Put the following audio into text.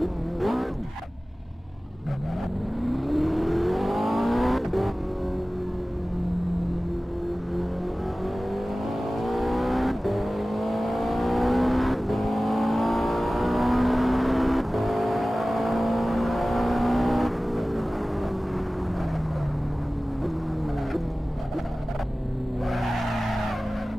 嗯。